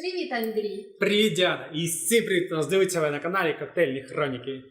Привіт, Андрій. Привіт, Діана! І всім привіт! Нас дивиться ви на каналі Коктейльні Хроніки.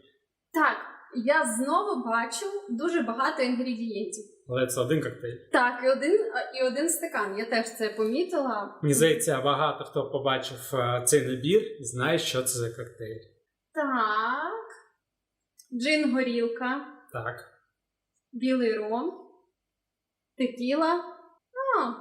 Так, я знову бачу дуже багато інгредієнтів. Але це один коктейль. Так, і один, і один стакан. Я теж це помітила. Мені здається, багато хто побачив е, цей набір і знає, що це за коктейль. Так. Джин горілка, Так. білий ром, текіла. А,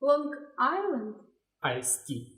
Лонг Айленд. У.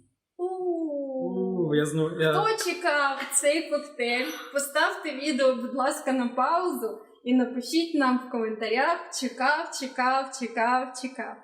У, я зну... я... Хто чекав цей коктейль? Поставте відео, будь ласка, на паузу і напишіть нам в коментарях: чекав, чекав, чекав, чекав.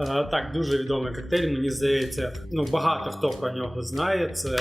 Е, так, дуже відомий коктейль. Мені здається, ну багато хто про нього знає. Це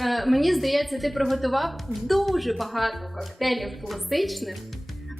Е, мені здається, ти приготував дуже багато коктейлів класичних,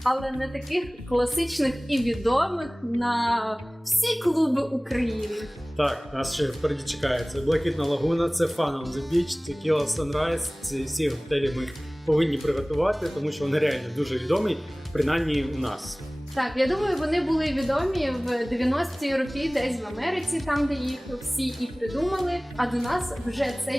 але не таких класичних і відомих на всі клуби України. Так, нас ще впереді чекає. Це Блакитна Лагуна, це Фан on the Beach, це Кіла Sunrise, це всі готелі ми повинні приготувати, тому що вони реально дуже відомі, принаймні у нас. Так, я думаю, вони були відомі в 90-ті роки, десь в Америці, там де їх всі і придумали. А до нас вже це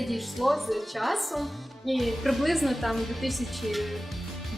дійшло з часом, і приблизно там 2000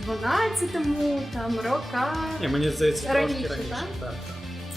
12-му там рока. Мені здається, раніше, трошки раніше. Так? Так,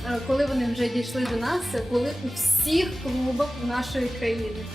так. Е, коли вони вже дійшли до нас, це були у всіх клубах нашої країни.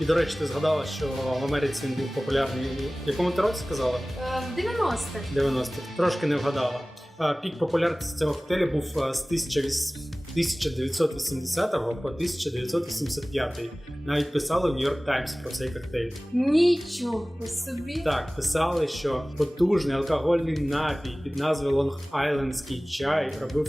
І, до речі, ти згадала, що в Америці він був популярний. В якому ти році сказала? Е, в 90-х. 90-х. Трошки не вгадала. Е, пік популярності цього коктейлю був з 1800 1980 по 1985. Навіть писали в Нью-Йорк Таймс про цей коктейль. Нічого собі. Так, писали, що потужний алкогольний напій під назвою Лонг Айлендський чай робив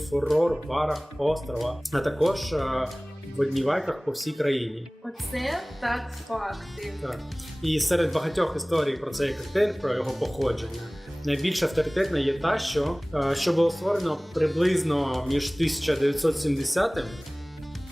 фурор в барах острова, а також а, в однівайках по всій країні. Оце так факти. Так. І серед багатьох історій про цей коктейль, про його походження, найбільш авторитетна є та, що, е, що було створено приблизно між 1970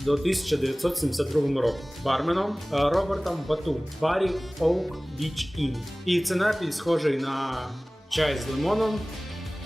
до 1972 роком барменом е, Робертом Бату в барі Oak Beach Inn. І це напій схожий на чай з лимоном,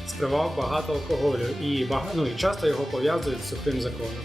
скривав багато алкоголю і бага... ну, і часто його пов'язують з сухим законом.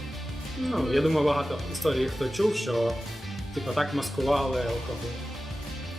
Ну, я думаю, багато історій хто чув, що типу так маскували алкоголь.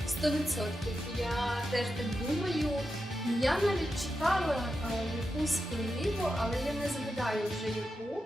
Сто відсотків. Я теж так думаю. Я навіть читала е, якусь книгу, але я не згадаю вже яку.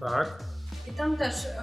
Так. І там теж е,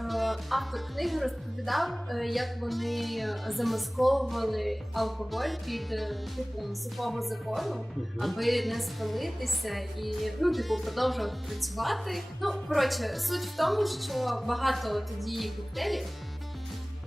автор книги розповідав, е, як вони замасковували алкоголь під е, типом сухого закону, аби не спалитися і ну, типу, продовжувати працювати. Ну, коротше, суть в тому, що багато тоді коктейлів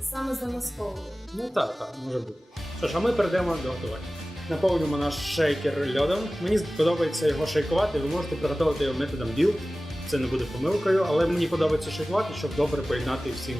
саме замасковували. Ну так, так, може бути. Що ж, а ми перейдемо до готування. Наповнюємо наш шейкер льодом. Мені подобається його шейкувати. Ви можете приготувати його методом біл. Це не буде помилкою, але мені подобається шейкувати, щоб добре поєднати всі.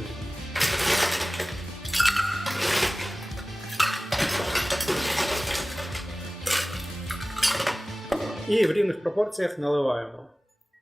І в рівних пропорціях наливаємо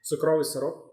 цукровий сироп.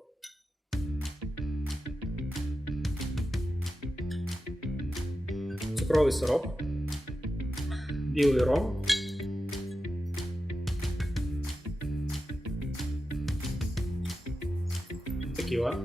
Цукровий сироп, білий ром, текіла.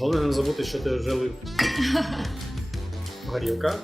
Головне не забути, що ти вже лив. Горілка.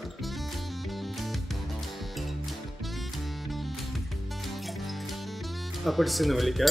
Апельсиновий лікер.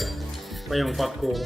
В моєму випадку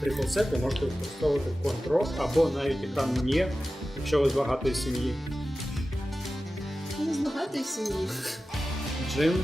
трипл сек ви можете використовувати контро або навіть екран Мунє, якщо ви з багатої сім'ї. Ну, з багатої сім'ї. Джин.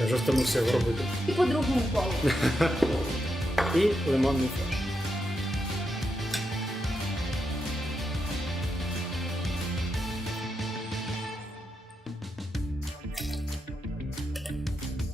Я вже втомився його робити. І по другому колу. І лимонний фарш.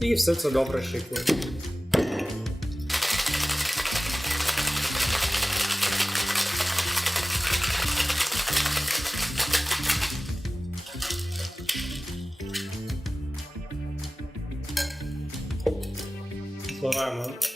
І все це добре шикуємо.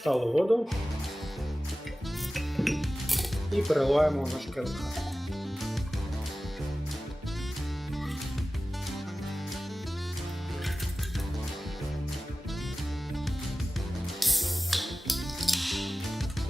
сталу воду і переливаємо в наш келих.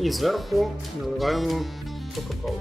І зверху наливаємо кока-колу.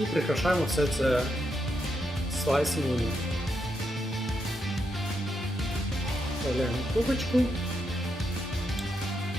І прикрашаємо все це слайсом лимону. Вставляємо в трубочку.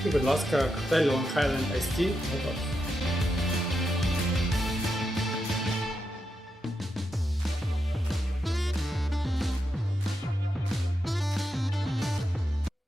І, будь ласка, коктейль Long Island Iced Tea готовий.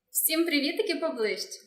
Всім привітики поближче.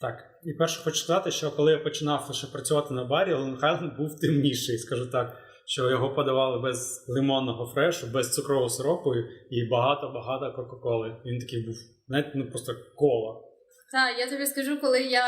Так, і перше хочу сказати, що коли я починав лише працювати на барі, Long Island був темніший, скажу так, що його подавали без лимонного фрешу, без цукрового сиропу і багато-багато Кока-Коли. Він такий був, знаєте, ну просто кола. Так, я тобі скажу, коли я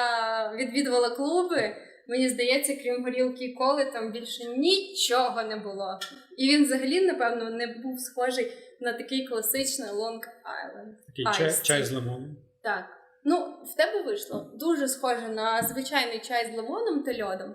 відвідувала клуби, мені здається, крім горілки і коли, там більше нічого не було. І він взагалі, напевно, не був схожий на такий класичний Long Island. Такий чай, чай з лимоном. Так. Ну, в тебе вийшло дуже схоже на звичайний чай з лимоном та льодом.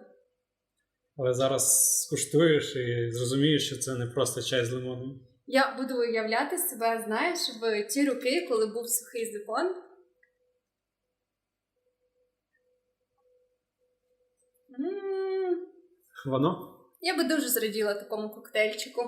Але зараз скуштуєш і зрозумієш, що це не просто чай з лимоном. Я буду уявляти себе, знаєш, в ті роки, коли був сухий закон. Воно? Я би дуже зраділа такому коктейльчику.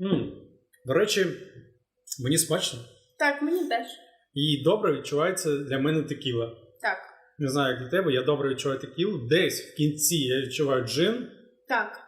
м До речі, мені смачно. Так, мені теж. І добре відчувається для мене текіла. Так, Не знаю, як для тебе, я добре відчуваю текілу. Десь в кінці я відчуваю джин. так.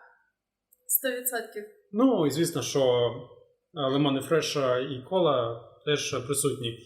Сто відсотків. Ну і звісно, що лимони фреша і кола теж присутні.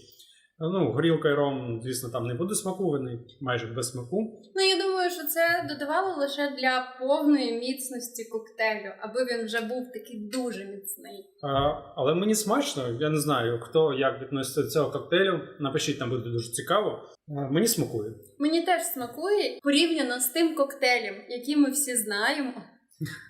Ну, горілка і ром, звісно, там не буде смаку, вони майже без смаку. Ну, я думаю, що це додавало лише для повної міцності коктейлю, аби він вже був такий дуже міцний. А, але мені смачно, я не знаю, хто як відноситься до цього коктейлю. Напишіть, там буде дуже цікаво. Е, Мені смакує. Мені теж смакує порівняно з тим коктейлем, який ми всі знаємо.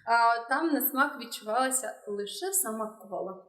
А там на смак відчувалася лише сама кола.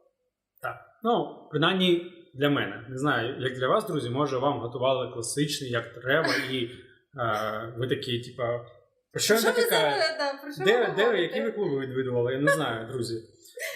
Так, Ну, принаймні для мене. Не знаю, як для вас, друзі, може вам готували класичний, як треба, і е, ви такі, типа, про що ви така? Де, ви де ви, які ви клуби відвідували? Я не знаю, друзі.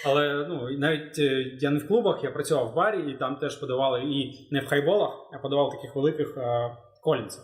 Але ну навіть е, я не в клубах, я працював в барі, і там теж подавали і не в хайболах, а подавав в таких великих е, колінцях.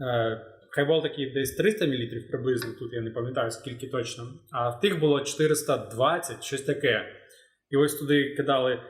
Е, хайбол такий десь 300 мл приблизно, тут я не пам'ятаю скільки точно. А в тих було 420, щось таке. І ось туди кидали.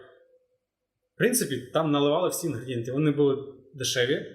В принципі, там наливали всі інгредієнти. Вони були дешеві,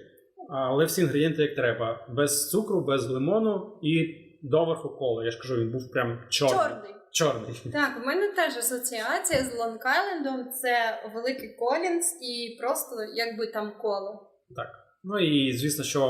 але всі інгредієнти як треба. Без цукру, без лимону і доверху кола. Я ж кажу, він був прям чорний. Чорний. Чорний. Так, у мене теж асоціація з Лонг Айлендом це великий Колінс і просто якби там коло. Так. Ну і звісно, що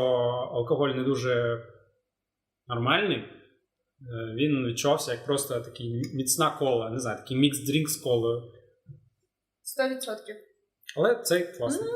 алкоголь не дуже нормальний. Е, Він відчувався як просто такий міцна кола, не знаю, такий мікс дрінк з колою. Сто відсотків. Але це класно. М,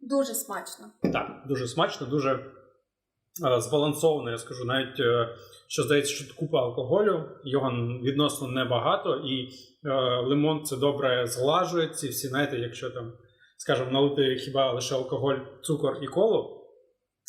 Дуже смачно. Так, дуже смачно, дуже е, збалансовано, я скажу. Навіть е, що здається, що купа алкоголю, його відносно небагато, і е, лимон це добре зглажує ці всі, знаєте, якщо там, скажімо, налити хіба лише алкоголь, цукор і коло,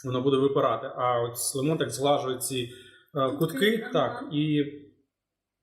воно буде випирати. А от лимон так зглажує ці е, кутки, так, і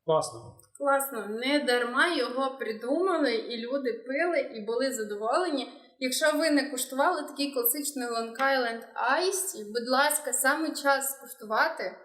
класно. Класно, не дарма його придумали, і люди пили і були задоволені. Якщо ви не куштували такий класичний Long Island Ice, будь ласка, саме час скуштувати,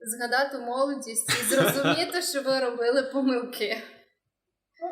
згадати молодість і зрозуміти, що ви робили помилки.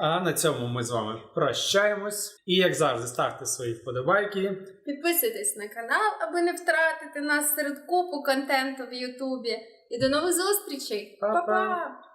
А на цьому ми з вами прощаємось. І як завжди, ставте свої вподобайки. Підписуйтесь на канал, аби не втратити нас серед купу контенту в Ютубі. І до нових зустрічей! Па-па!